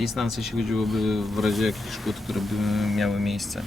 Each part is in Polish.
Instancje się chodziłoby w razie jakichś szkód, które by miały miejsce.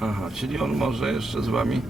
Aha, czyli on może jeszcze z Wami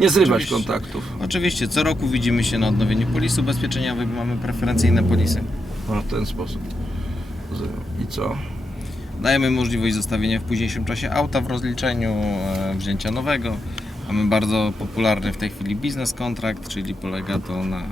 nie zrywać Oczywiście. kontaktów. Oczywiście, co roku widzimy się na odnowieniu polisu ubezpieczeniowych, mamy preferencyjne polisy. No, w ten sposób. I co? Dajemy możliwość zostawienia w późniejszym czasie auta w rozliczeniu, e, wzięcia nowego. Mamy bardzo popularny w tej chwili biznes kontrakt, czyli polega to na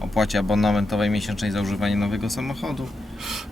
opłacie abonamentowej miesięcznej za używanie nowego samochodu.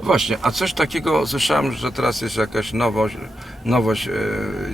Właśnie, a coś takiego słyszałem, że teraz jest jakaś nowość, nowość e,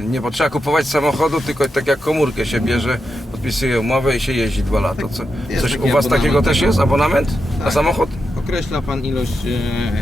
nie bo trzeba kupować samochodu, tylko tak jak komórkę się bierze, podpisuje umowę i się jeździ dwa lata. Co, Jest coś u Was takiego też jest? Abonament na Tak. samochód? Określa Pan ilość e,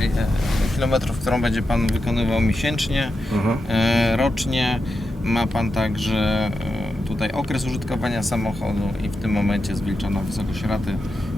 e, kilometrów, którą będzie Pan wykonywał miesięcznie, Mhm. e, rocznie. Ma Pan także e, tutaj okres użytkowania samochodu i w tym momencie wliczona wysokość raty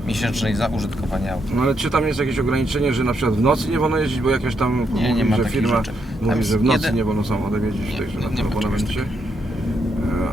miesięcznej za użytkowanie auta. No ale czy tam jest jakieś ograniczenie, że na przykład w nocy nie wolno jeździć, bo jakaś tam Nie, nie mówi, ma że firma rzeczy. Tam mówi, jest że w nocy jeden- nie wolno samochodem jeździć Nie, w tej, że nie, na nie abonamencie.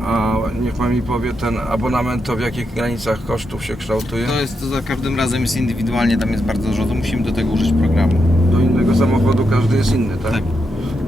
A niech Pan mi powie, ten abonament to w jakich granicach kosztów się kształtuje? To jest to za każdym razem jest indywidualnie, tam jest bardzo dużo, to musimy do tego użyć programu. Do innego samochodu każdy jest inny, tak? Tak.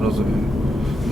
Rozumiem.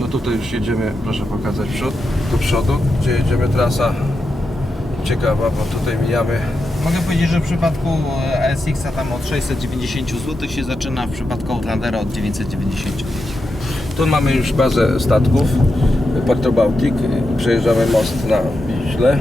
No tutaj już jedziemy, proszę pokazać przód, do przodu, gdzie jedziemy trasa ciekawa, bo tutaj mijamy Mogę powiedzieć, że w przypadku e, SX-a tam od 690 zł się zaczyna, w przypadku Outlandera od 990 Tu mamy już bazę statków Petro Bałtyk. Przejeżdżamy most na Wiśle.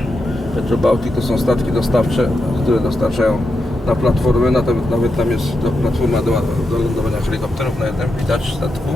Petro Bałtyk to są statki dostawcze, które dostarczają na platformę. Nawet, nawet tam jest platforma do, do lądowania helikopterów na jednym widać statku.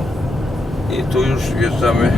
I tu już wjeżdżamy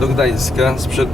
do Gdańska. Sprzed,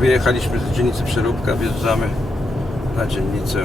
wyjechaliśmy z dzielnicy Przeróbka, wjeżdżamy na dzielnicę.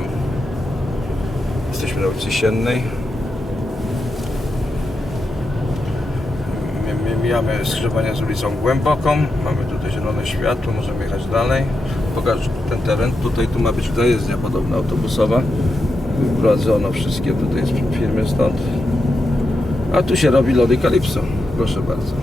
Jesteśmy na ulicy Siennej. Mi- mi- Mijamy skrzyżowanie z ulicą Głęboką, mamy tutaj zielone światło, możemy jechać dalej. Pokaż ten teren, tutaj tu ma być dojezdnia podobna autobusowa. Wprowadzono wszystkie tutaj firmy stąd. A tu się robi lody Calypso, proszę bardzo.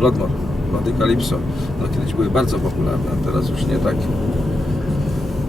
Lodmor, lody Calypso. No kiedyś były bardzo popularne, a teraz już nie tak.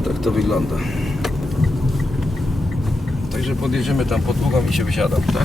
Tak to wygląda. Także podjedziemy tam pod długą i się wysiadam, tak?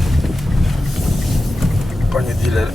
Panie dealer.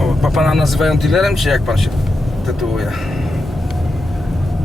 O, pa- pana nazywają dealerem, czy jak pan się tytułuje?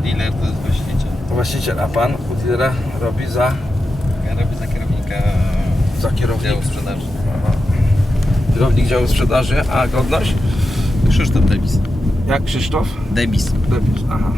Dealer to jest właściciel. Właściciel, a pan u dealera robi za, Ja robię za kierownika za kierownika. działu sprzedaży. Kierownik działu sprzedaży, a godność? Krzysztof Debis. Jak Krzysztof? Debis. Debis, aha.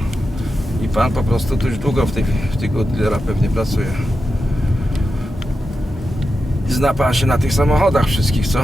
I pan po prostu tu już długo w, tej, w tego dealera pewnie pracuje. I zna pan się na tych samochodach wszystkich, co?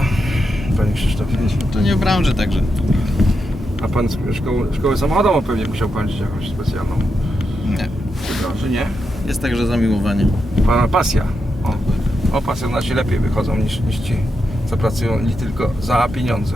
Panie Krzysztofie. To nie w branży także. A pan szkołę, szkołę samochodową pewnie musiał kończyć jakąś specjalną. Nie. Czy nie? Jest także zamiłowanie. Pana pasja. O, o pasjonaci lepiej wychodzą niż, niż ci, pracują nie tylko za pieniądze.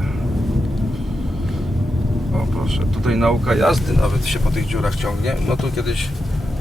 O proszę, tutaj nauka jazdy nawet się po tych dziurach ciągnie. No tu kiedyś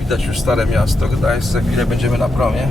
widać już stare miasto Gdańsk, za chwilę będziemy na promie.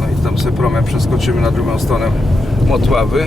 No i tam sobie promem przeskoczymy na drugą stronę Motławy,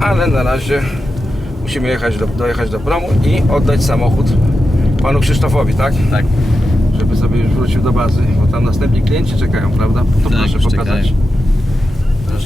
ale na razie musimy jechać do, dojechać do promu i oddać samochód panu Krzysztofowi, tak? Tak. żeby sobie już wrócił do bazy, bo tam następni klienci czekają, prawda? To Tak, proszę pokazać. czekają.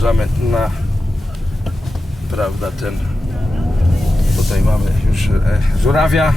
Wjeżdżamy na, prawda, ten, tutaj mamy już e, żurawia,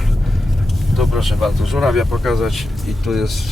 to proszę bardzo, żurawia pokazać i tu jest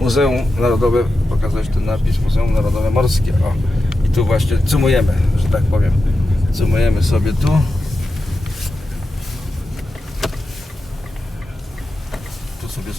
Muzeum Narodowe, pokazać ten napis, Muzeum Narodowe Morskie, o. I tu właśnie cumujemy, że tak powiem, cumujemy sobie tu. tu sobie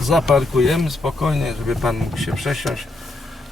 zaparkujemy spokojnie, żeby Pan mógł się przesiąść.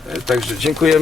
E, Także dziękujemy.